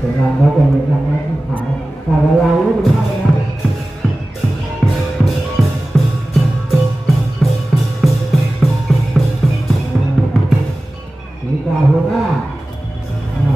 เป็นงานเขาเป็นงานที่ขายแต่ละเราไม่ดูเข้าเลยนะสีกาหัวหน้าอ่า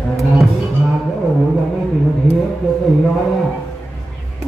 แต่งาที่ผ่านแล้วโอ้โหยังไม่ถึงนาทีจะสี่ร้อยแล้ว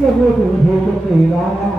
ยังไม่ถึงนาทีจะสี่ร้อยแล้ว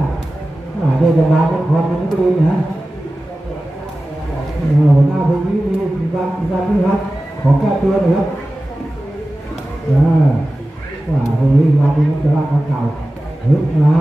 อ่าเดี๋ยวจะมาเป็นคอนมันไม่ดีนะโอ้โหหน้าคนนี้มีการการนี่ครับของแก้ตัวหน่อยครับ อ่าว่าคนนี้มาเป็นจะรักของเก่าฮึบมา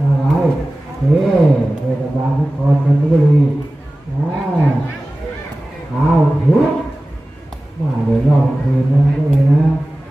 อะไรเฮ้เทศบาลนครนนทบุรีอ่าเอาฮึบมาเดี๋ยวรอบคืนนะก็เลยนะ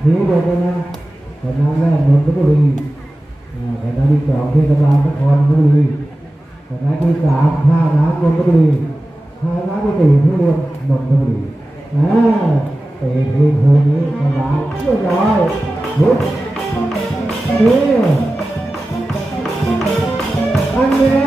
ทีเดี๋ยวนะคณะแรกนนทบุรีอ่าคณะที่สองเทศบาลนครนนทบุรีคณะที่สามท่าน้ำนนทบุรีทางร้านก๋วยเตี๋ยวทุเรียนนนทบุรีอ่า ตะทีมคืนนี้สบายเรียบร้อยลุกนี่อันนี้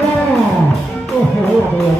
โอ้โหเดียว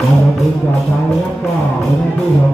เราถึงจอดใจแล้วก็เป็นหน้าที่ของ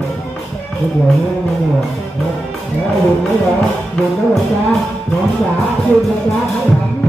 ก๋วยเตี๋ยวเนื้อมันหมดนะแล้วหยุดไหมเหรอหยุดแล้วเหรอจ๊ะน้องจ๋าหยุดนะจ๊ะให้ถา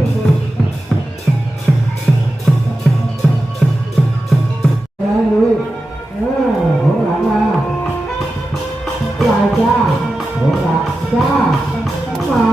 มา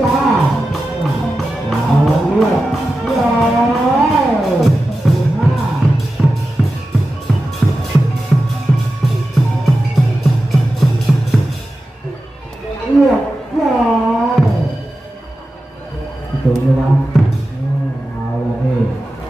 จ้าเอาละเลือดร้อยสิบห้าเลือดร้อยถูกไหมวะเออเอาละนี่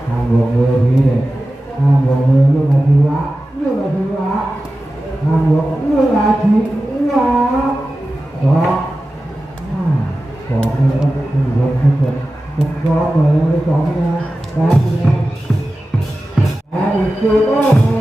ทางลงมือทีเนี่ยทางลงมือลูกอาชีวะลูกอาชีวะทางลงลูกอาชีวะก็อ่าบอก เลยว่าคือรถทุกคนทุกรอมเลยสองนะแปดนะแปดอีกคือ้โ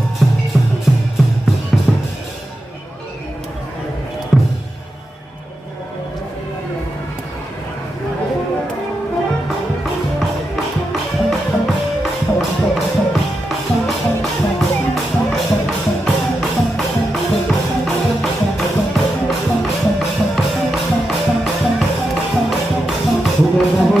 หลังมา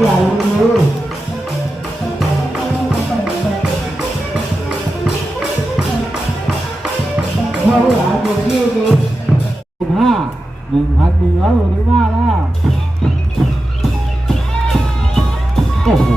ใหญ่เลยเท่าไหร่ตัวนี้คือสิบห้าหนึ่งพันหนึ่งร้อยหกสิบห้าแล้วโอ้โห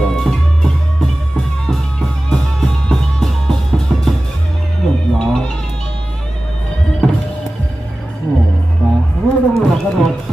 เรียบร้อย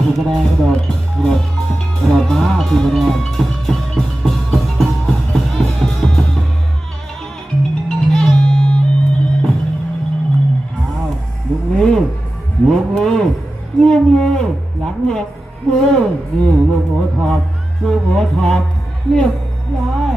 ระโดดสี่คะแนนกระโดดกระโดดกระโดดมาสี่คะแนนเอาลุงลีลุงลีลุงลีหลังเหยียบมือนี่ลูกหัวถอดลูกหัวถอดเรียบร้อย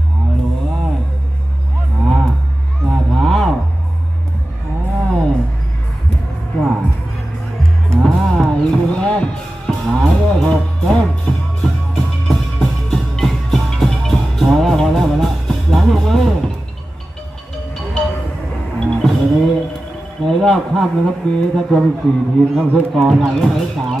ในรอบค่ำนะครับมีถ้าตัวเป็นสี่ทีมต้องเซตกองหลังหมายสาม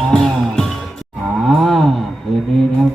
อ่าอ่าคืนนี้นะครับ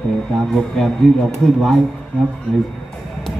เตะตามโปรแกรมที่เราขึ้นไว้นะครับใน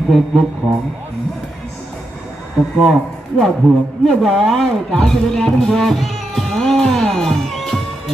เฟซบุ๊กของตะก้อยอดเผือกเรียบร้อยสามสิบคะแนนทุกคนอ่าเอ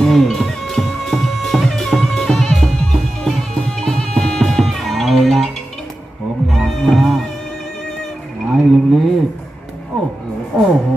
โอ้โห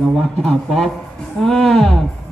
ระวังหาป๊อปอ่า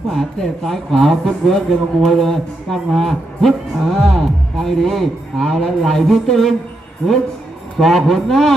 ขวาเตะซ้ายขวาพึ่งเวิร์กเดินมามวยเลยตั้งมาฮึบอ่าไอ้ดีเอาแล้วไหลพี่ตื่นฮึบสอกหัวหน้า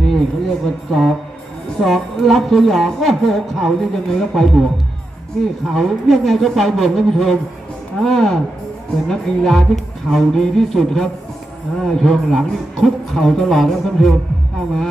นี่เขาเรียกว่าสอกสอกรับสยองโอ้โหเข่านี่ยังไงก็ไปบวกนี่เข่ายังไงก็ไปบวกท่านผู้ชมอ่าเป็นนักกีฬาที่เข่าดีที่สุดครับอ่าช่วงหลังนี่คุกเข่าตลอดครับท่านผู้ชมเข้ามา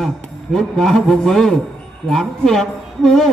ลุกมาบุกมือ หลังเสียบมือ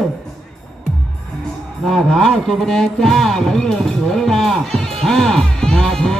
หน้าเท้าสุพเนจ้าไหลเงินเหลือเวลาห้านาที